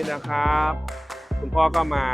นี่นะครับ คุณพ่อก็มา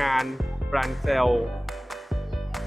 งานแบรนด์เซล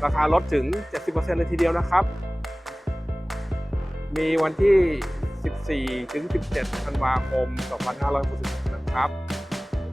ราคาลดถึง 70%เลยทีเดียวนะครับ มีวันที่ 14 ถึง 17 ธันวาคม 2566นะครับ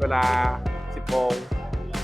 เวลา 10 โมง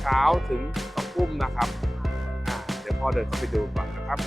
เช้าถึง 2 ทุ่มนะครับ เดี๋ยวพ่อเดินเข้าไปดูก่อนนะครับ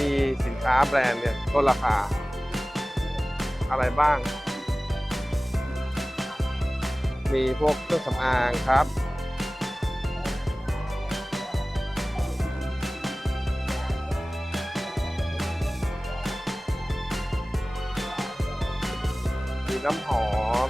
มีสินค้าแบรนด์เนี่ยลดราคา อะไรบ้าง มีพวกเครื่องสำอางครับ มีน้ำหอม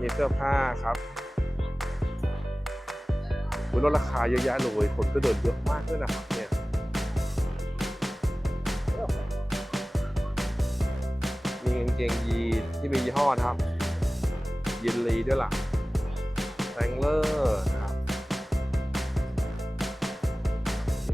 มีเสื้อผ้าครับคุณลดราคาเยอะแยะเลยคนก็เดินเยอะมากด้วยนะครับเนี่ยมีกางเกงยีนที่มียี่ห้อนะครับยินลีด้วยล่ะแรงเลอร์นะครับ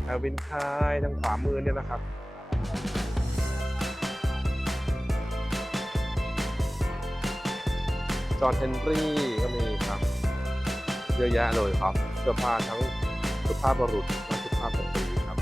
แอลวินคายทางขวามือเนี่ยนะครับ จอห์นเฮนรี่ก็มีครับ เยอะแยะเลยครับ เสื้อผ้าทั้งสุภาพบุรุษและสุภาพสตรีครับ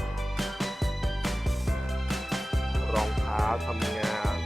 รองเท้าทำงาน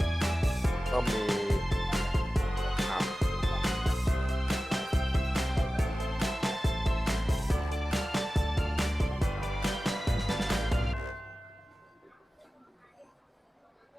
ก็มีครับ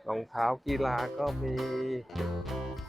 รองเท้ากีฬาก็มี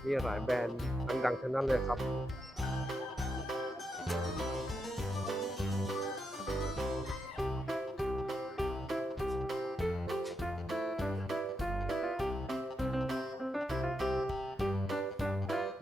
มีหลายแบรนด์ดังๆทั้งนั้นเลยครับ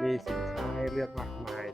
มีสินค้าให้เลือกมากมาย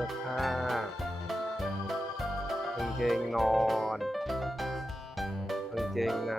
สื้อผ้ากางเกงนอนกางเกงใน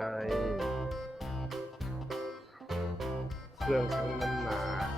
เครื่องชั่งน้ำหนัก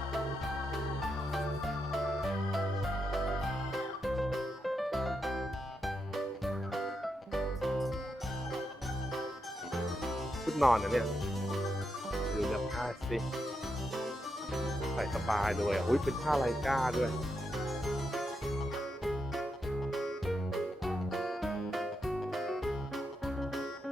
ชุดนอนนะเนี่ยดูเนื้อผ้าสิ ใส่สบายเลยอะอุ้ยเป็นผ้าไลก้าด้วย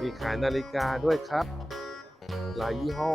มีขายนาฬิกาด้วยครับ หลายยี่ห้อ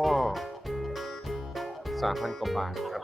3,000กว่าบาทครับ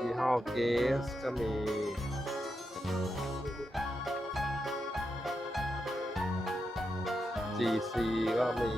ยี่ห้อเกสก็มี GC ก็มี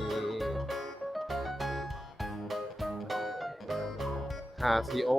HCO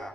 ครับ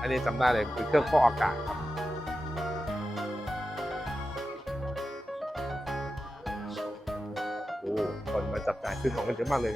อันนี้จำได้เลยคือเครื่องฟอกอากาศครับ คนมาจับจ่ายซื้อของกันเยอะมากเลย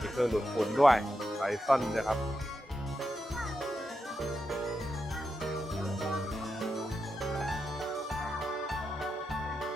มีเครื่องดูดฝุ่นด้วยไลซอนนะครับ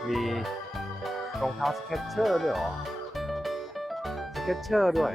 มีรองเท้าสเก็ตเชอร์ด้วยหรอ สเก็ตเชอร์ด้วย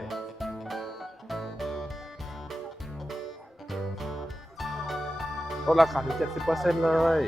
ลดราคาถึง 70%เลย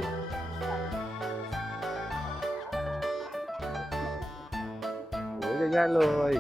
เยอะแย่เลย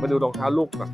มาดูรองเท้าลูกก่อน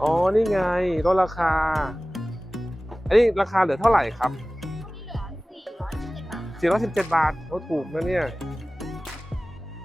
อ๋อ นี่ไงลดราคา อันนี้ราคาเหลือเท่าไหร่ครับ417 บาทโอ้ถูกนะเนี่ย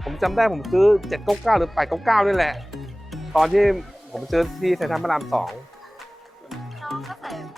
ผมจำได้ผมซื้อ 799 หรือ 899นี่แหละ ตอนที่ผมซื้อที่ไทยทามพระรามสอง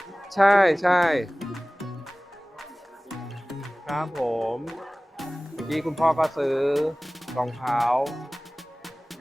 ใส่ใช่ใช่ครับผมเมื่อกี้คุณพ่อก็ซื้อรองเท้า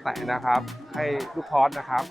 แตะนะครับ ให้ลูกคอสนะครับ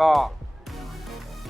ก็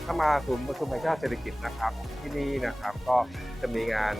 ถ้ามาศูนย์ประชุมแห่งชาติเศรษฐกิจนะครับ ที่นี่นะครับก็จะมีงาน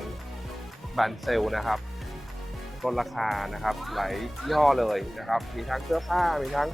บันเซลนะครับลดราคานะครับหลายยี่ห้อเลยนะครับ มีทั้งเสื้อผ้ามีทั้ง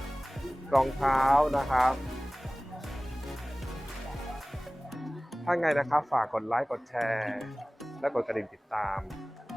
รองเท้านะครับ ถ้าไงนะครับฝากกดไลค์กดแชร์ และกดกระดิ่งติดตาม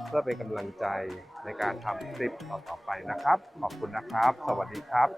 เพื่อเป็นกำลังใจในการทำคลิปต่อๆไปนะครับ ขอบคุณนะครับ สวัสดีครับ